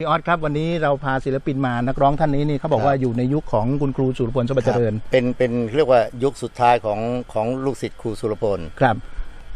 พี่ออสครับวันนี้เราพาศิลปินมานักร้องท่านนี้นี่เขาบอกว่าอยู่ในยุคของคุณครูสุรพลสมบัติเจริญ เป็นเป็นเรียกว่ายุคสุดท้ายของของลูกศิษย์ครูสุรพลครับ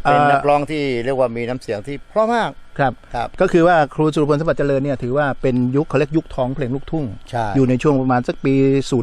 เป็นนักเอ่อร้องที่เรียกว่ามีน้ำเสียงที่เพราะมากครับครับ ก็คือว่าครูสุรพลสมบัติเจริญเนี่ยถือว่าเป็นยุคเขาเรียกยุคทองเพลงลูกทุ่งใช่อยู่ในช่วงประมาณสักปี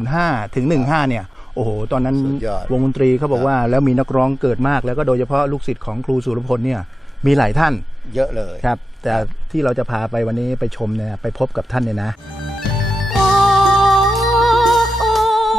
05 ถึง 15 เนี่ยโอ้โห ตอนนั้นสุดยอดวงดนตรีเขาบอกว่าแล้วมีนักร้องเกิดมากแล้วก็โดยเฉพาะลูกศิษย์ของครูสุรพลเนี่ยมีหลายท่านเยอะเลยครับ แต่ที่เราจะพาไปวันนี้ไปชมเนี่ยไปพบกับท่านเนี่ยนะ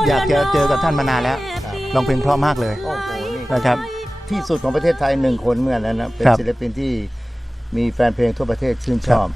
อยากจะเจอกับท่านมานานแล้วลองเพลงเพราะมากเลยโอ้โหนี่นะครับ ที่สุดของประเทศไทยหนึ่งคนเหมือนกันนะเป็นครับ ศิลปินที่มีแฟนเพลงทั่วประเทศชื่นชอบ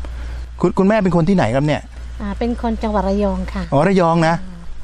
คุณคุณแม่เป็นคนที่ไหนครับเนี่ยอ่าเป็นคนจังหวัดระยองค่ะ อ๋อระยองนะ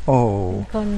โอ้เป็นคน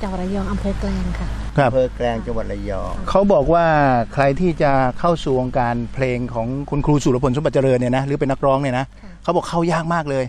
จังหวัดระยองอำเภอแกลงค่ะครับอำเภอแกลงจังหวัดระยองเขาบอกว่าใครที่จะเข้าสู่วงการเพลงของคุณครูสุรพลสมบัติเจริญเนี่ยนะหรือเป็นนักร้องเนี่ยนะค่ะเขาบอกเข้ายากมากเลย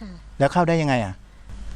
ค่ะแล้วเข้าได้ยังไงอะ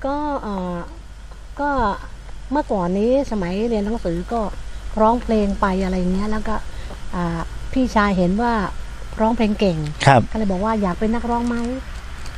ก็เอ่อก็เมื่อก่อนนี้สมัยเรียนหนังสือก็ร้องเพลงไปอะไรเงี้ย แล้วก็อ่าพี่ชายเห็นว่าร้องเพลงเก่งครับก็เลยบอกว่าอยากเป็นนักร้องไหม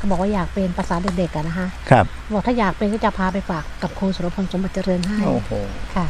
ก็บอกว่าอยากเป็นภาษาเด็กๆอะนะคะครับบอกถ้าอยากเป็นก็จะพาไปฝากกับครูสุรพลสมบัติเจริญให้โอ้โหค่ะ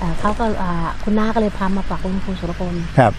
อ่าเขาก็อ่าคุณน้าก็เลยพามาฝากคุณครูสุรพลครับ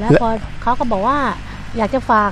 แล้วและพอเขาก็บอกว่าอยากจะฝาก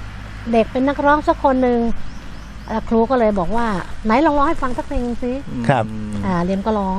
เด็กเป็นนักร้องสักคนหนึ่งอ่าครูก็เลยบอกว่าไหนลองร้องให้ฟังสักเพลงสิครับอ่าเรียมก็ร้อง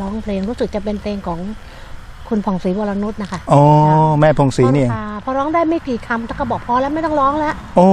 ร้องเพลงรู้สึกจะเป็นเพลงของคุณผ่องศรีวรนุชนะคะโอ้แม่พงศรีนี่พอค่ะพอร้องได้ไม่กี่คำท่านก็บอกพอแล้วไม่ต้องร้องแล้ว โอ้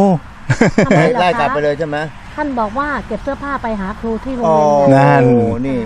ทำไมล่ะไล่กลับคะไปเลยใช่ไหมท่านบอกว่าเก็บเสื้อผ้าไปหาครูที่โรงอ๋อเรียนใหญ่นั่นนี่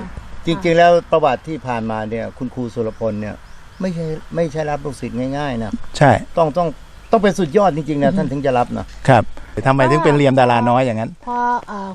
จริง ๆ แล้วประวัติที่ผ่านมาเนี่ย คุณครูสุรพลเนี่ย ไม่ใช่ไม่ใช่รับลูกศิษย์ง่ายๆนะใช่ต้องต้องต้องเป็นสุดยอดจริงๆนะท่านถึงจะรับนะครับทำไมถึงเป็นเรียมดาราน้อยอย่างนั้น พอเอ่อ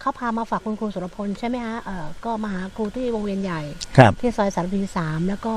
เขาพามาฝากคุณครูสุรพลใช่ไหมฮะเอ่อก็มาหาครูที่วงเวียนใหญ่ ครับ ที่ซอยสารพีสามแล้วก็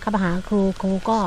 เข้ามาหาครูครูก็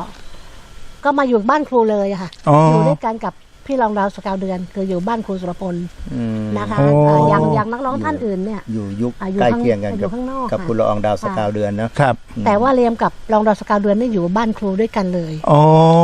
ก็มาอยู่บ้านครูเลยอะค่ะอ๋ออ ยู่ด้วยกันกับ พี่รองดาวสกาวเดือน คืออยู่บ้านครูสุรพลอืมนะคะโอ้อ่าอย่างอย่างนักร้องท่านอื่นเนี่ยอยู่ยุคอ่าอยู่ใกล้ข้างเคียงกันอยู่กับข้างนอกกับค่ะคุณละอองดาวสกาวเดือนนะครับแต่ว่าเรียมกับรองดาวสกาวเดือนนี่อยู่บ้านครูด้วยกันเลยโอ้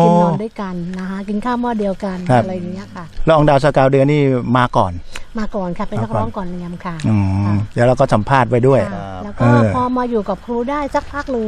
กินนอนด้วยกันนะคะกินข้าวหม้อเดียวกันครับอะไรอย่างเงี้ยค่ะแล้วองดาวสกาวเดือนนี่มาก่อนมาก่อนค่ะเป็นนักร้องก่อนเรียมค่ะอืมเดี๋ยวเราก็สัมภาษณ์ไว้ด้วยค่ะแล้วเอก็อพอมาอยู่กับครูได้สักพักหนึ่ง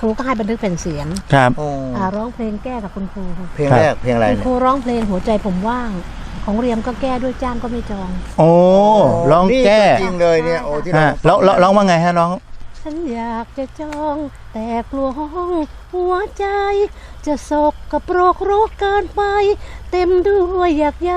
ครูก็ให้บันทึกเป็นเสียงครับ โอ้อ่าร้องเพลงแก้กับคุณครูค่ะเพลงแรกเพลงอะไรคุณเนี่ครูยร้องเพลงหัวใจผมว่าง ของเรียมก็แก้ด้วยจ้างก็ไม่จอง โอ้ร้องแก้นี่ตัวจริงเลยเนี่ยโอ้ที่เราฮะแล้วแล้วร้องว่าไงฮะร้อง ฉันอยากจะจอง แต่กลัวห้องหัวใจ จะสกกระโปรกโรกเกินไป เต็มด้วยอยากใย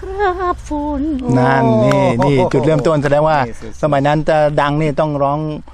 คราบฝุ่น นั่นนี่นี่จุดเริ่มต้นแสดงว่านี่สุดๆสมัยนั้นจะดังนี่ต้องร้องอ่า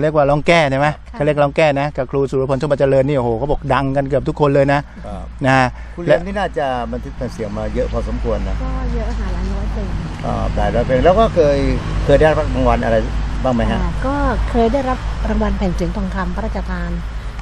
เรียกว่าร้องแก้ใช่ไหมเขาเรียกร้องแก้นะกับครูสุรพลสมบัติเจริญนี่โอ้โหเขาบอกดังกันเกือบทุกคนเลยนะครับนะฮะคุณและเล่นนี่น่าจะบันทึกเป็นเสียงมาเยอะพอสมควรนะก็เยอะหาหลายร้อยเพลงอ่าหลายร้อยเพลงแล้วก็เคยเคยได้รับรางวัลอะไรบ้างไหมฮะอ่าก็เคยได้รับรางวัลแผ่นเสียงทองคำพระราชทาน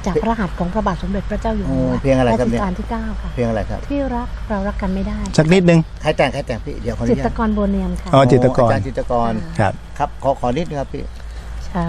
จากพระหัตถ์ของพระบาทสมเด็จพระเจ้าอยู่หัวโอ้เพลงอะไรครับเนี่ยชกาลที่เก้าค่ะเพลงอะไรครับ ที่รักเรารักกันไม่ได้ สักนิดนึงใครแต่งใครแต่งพี่เดี๋ยวขออจินุตญารตกรบัวเนียมค่ะอ๋อจิตรกรอาจารย์จิตรกรครับครับขอขอนิดนึงครับพี่ช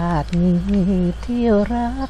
าตินี้ที่รัก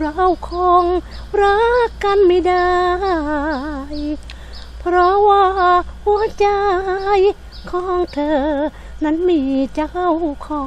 เราคงรักกันไม่ได้ เพราะว่าหัวใจของเธอ นั้นมีเจ้าขอ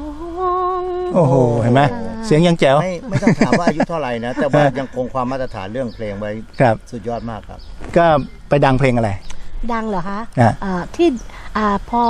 ง โอ้โห เห็นไหมเสียงยังแจ๋ว ไม่ไม่ต้องถามว่าอายุเท่าไหร่นะ แต่ว่ายังคงความมาตรฐานเรื่องเพลงไว้ครับ สุดยอดมากครับ ก็ไปดังเพลงอะไร ดังเหรอคะอะ อ่าที่อ่าพอ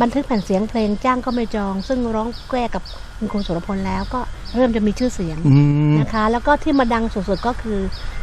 บันทึกแผ่นเสียงเพลงจ้างก็ไม่จอง ซึ่งร้องแก้กับ คุณครูสุรพลแล้วก็เริ่มจะมีชื่อเสียงอืมนะคะ แล้วก็ที่มาดังสุดๆก็คือ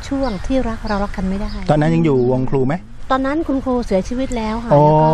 ช่วงที่รักเรารักกันไม่ได้ ตอนนั้นยังอยู่วงครูไหมตอนนั้นคุณครูเสียชีวิตแล้วค่ะโอ้แล้วก็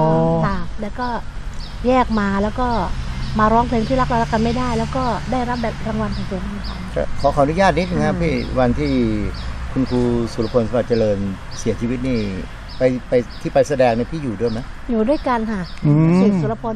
ค่ะแล้วก็แยกมาแล้วก็มาร้องเพลงที่รักเรารักกันไม่ได้ แล้วก็ได้รับแบบรางวัลของตัวเองค่ะขอขออนุญาตนิดนึงครับอืมพี่วันที่คุณครูสุรพลสวัสดิ์เจริญเสียชีวิตนี่ไปไปที่ไปแสดงเนี่ยพี่อยู่ด้วยไหมอยู่ด้วยกันค่ะอืมศิษย์สุรพล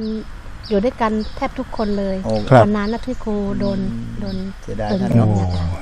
อยู่ด้วยกันแทบทุกคนเลยโอ้ครับ วันนั้นนะที่ครูโดนโดนเสียดายโดนท่านยิเนาะง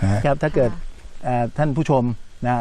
นะคะครับถ้าเกิดเอ่อท่านผู้ชมนะ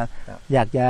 อยากจะ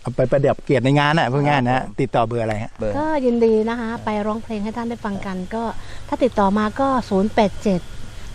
เอาไปประเดับเกียรติในงานน่ะพวกงานนะติดต่อเบอร์อะไรฮะเบอร์ก็ยินดีนะคะ ไปร้องเพลงให้ท่านได้ฟังกัน ก็ถ้าติดต่อมาก็ 0 8 7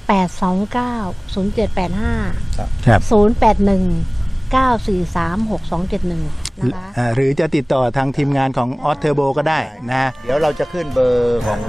8 2 9 0 7 8 5 ครับ 0 8 1 9 4 3 6 2 7 1 นะคะอ่าหรือจะติดต่อทางทีมงานของออสเทอร์โบก็ได้นะเดี๋ยวเราจะขึ้นเบอร์ของ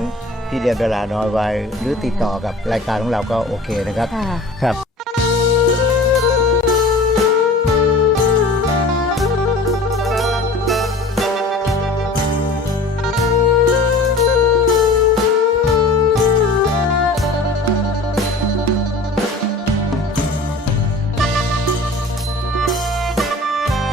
พี่เรียนเวลาน้อยไว้ หรือติดต่อกับรายการของเราก็โอเคนะครับ ค่ะ ครับ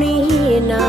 นี่นา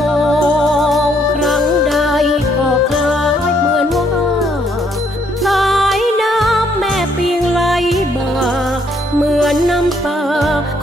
มองครั้งใดก็คล้ายเหมือนว่าสายน้ำแม่ปิงไหลบ่า เหมือนน้ำตา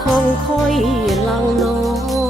ของค่อยหลังนอง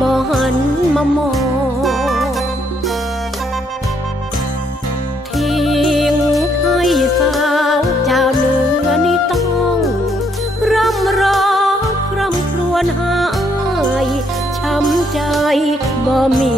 บ่หันมามองทิ้งให้สาวเจ้าเหนือนี่ต้องร่ำร้องร่ำครวญหายช้ำใจบ่มี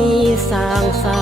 สางสา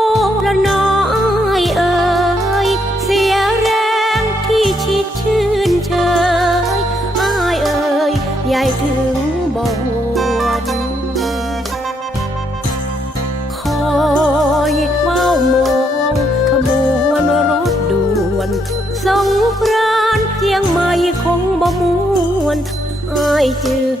จึง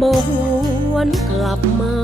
บ่หวนกลับมา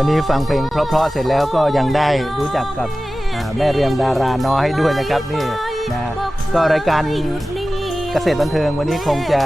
วันนี้ฟังเพลงเพราะๆเสร็จแล้วก็ยังได้รู้จักกับแม่เรียมดาราน้อยด้วยนะครับนี่นะก็รายการเกษตรบันเทิงวันนี้คงจะ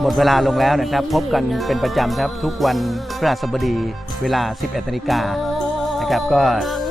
หมดเวลาลงแล้วนะครับ พบกันเป็นประจำครับทุกวันพฤหัสบดีเวลา 11นาฬิกานะครับก็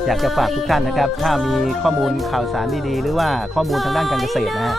อยากจะฝากทุกท่านนะครับ ถ้ามีข้อมูลข่าวสารดีๆ หรือว่าข้อมูลทางด้านการเกษตรนะฮะ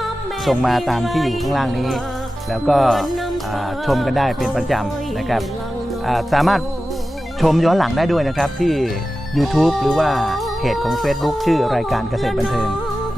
ส่งมาตามที่อยู่ข้างล่างนี้ แล้วก็ชมกันได้เป็นประจำนะครับสามารถ ชมย้อนหลังได้ด้วยนะครับที่ YouTube หรือว่าเพจของ Facebook ชื่อรายการเกษตรบันเทิง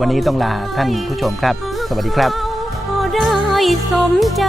วันนี้ต้องลาท่านผู้ชมครับ สวัสดีครับ ได้สมใจ